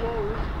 Two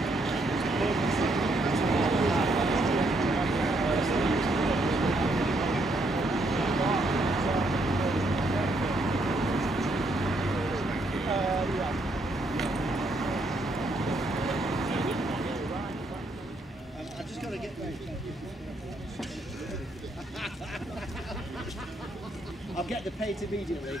pate immediately.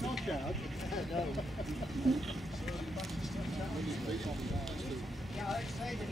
Not bad. no. Yeah, I'm excited.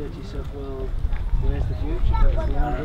Yourself, well, where's the future?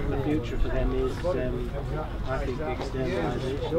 The future for them is, um, I think, externalisation.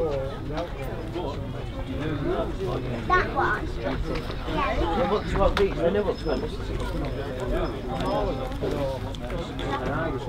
That one. And I was